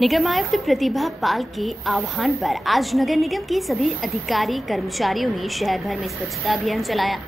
निगम आयुक्त प्रतिभा पाल के आह्वान पर आज नगर निगम के सभी अधिकारी, कर्मचारियों ने शहर भर में स्वच्छता अभियान चलाया।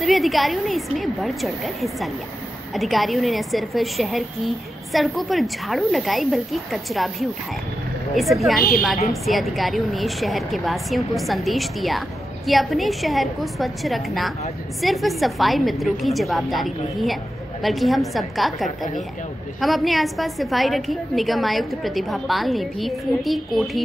सभी अधिकारियों ने इसमें बढ़ चढ़कर हिस्सा लिया। अधिकारियों ने न सिर्फ़ शहर की सड़कों पर झाड़ू लगाई, बल्कि कचरा भी उठाया। इस अभियान के माध्यम से अधिकारियों ने शहर के वासियों को संदेश दिया कि अपने शहर को स्वच्छ रखना सिर्फ़ सफ़ाई मित्रों की जवाबदारी नहीं है बल्कि हम सबका कर्तव्य है। हम अपने आसपास सफ़ाई रखें। निगम आयुक्त प्रतिभा पाल ने भी फूटी कोठी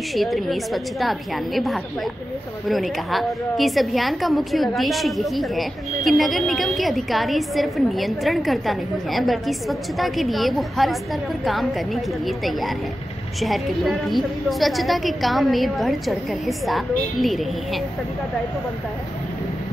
क्षेत्र में स्वच्छता अभियान में भाग लिया। उन्होंने कहा कि इस अभियान का मुख्य उद्देश्य यही है कि नगर निगम के अधिकारी सिर्फ़ नियंत्रण करता नहीं है, बल्कि स्वच्छता के लिए वो हर स्तर पर काम करने के लिए तैयार है। शहर के लोग भी स्वच्छता के काम में बढ़ चढ़कर हिस्सा ले रहे हैं।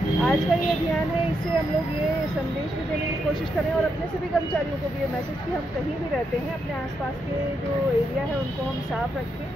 आज का ये अभियान है, इससे हम लोग ये संदेश भी देने की कोशिश करें और अपने सभी कर्मचारियों को भी ये मैसेज कि हम कहीं भी रहते हैं, अपने आसपास के जो एरिया है, उनको हम साफ़ रखें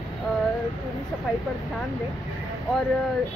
पूरी सफ़ाई पर ध्यान दें। और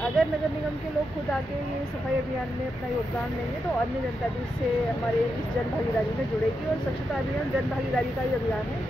अगर नगर निगम के लोग खुद आके ये सफ़ाई अभियान में अपना योगदान देंगे तो अन्य जनता भी इससे हमारे इस जन भागीदारी में जुड़ेगी और स्वच्छता अभियान, जन भागीदारी का ही अभियान है।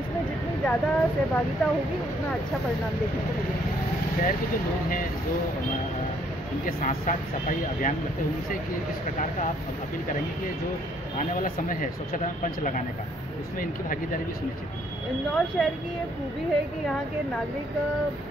इसमें जितनी ज़्यादा सहभागिता होगी, उतना अच्छा परिणाम देखने को मिलेगा। शहर के जो लोग हैं, जो इनके साथ साथ सफ़ाई अभियान करते हुए उनसे कि किस प्रकार का आप अपील करेंगे कि जो आने वाला समय है, स्वच्छता पंच लगाने का, उसमें इनकी भागीदारी भी सुनिश्चित इंदौर शहर की ये खूबी है कि यहाँ के नागरिक,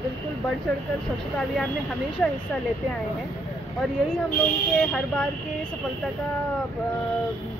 बिल्कुल बढ़ चढ़कर स्वच्छता अभियान में हमेशा हिस्सा लेते आए हैं। और यही हम लोगों के हर बार के सफलता का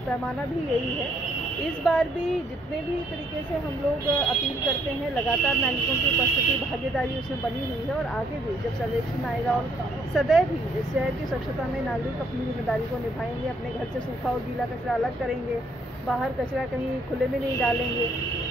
पैमाना भी यही है। इस बार भी जितने भी तरीके से हम लोग अपील करते हैं, लगातार नागरिकों की उपस्थिति, भागीदारी उसमें बनी हुई है और आगे भी जब सर्वेक्षण आएगा और सदैव ही शहर की स्वच्छता में नागरिक अपनी ज़िम्मेदारी को निभाएँगे, अपने घर से सूखा और गीला कचरा अलग करेंगे, बाहर कचरा कहीं खुले में नहीं डालेंगे,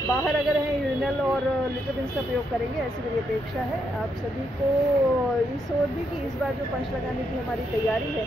बाहर अगर हैं यूरिनल और लिटर बिन्स का प्रयोग करेंगे, ऐसी मेरी अपेक्षा है। आप सभी को इस भी कि इस बार जो पंच लगाने की हमारी तैयारी है,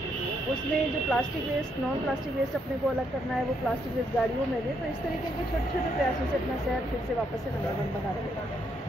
उसमें जो plastic waste non plastic waste अपने को अलग करना है, वो प्लास्टिक वेस्ट गाड़ियों में दे तो इस तरीके के छोटे छोटे प्रयासों से अपना शहर फिर से वापस से नंबर वन बना रहेगा